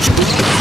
Shoot!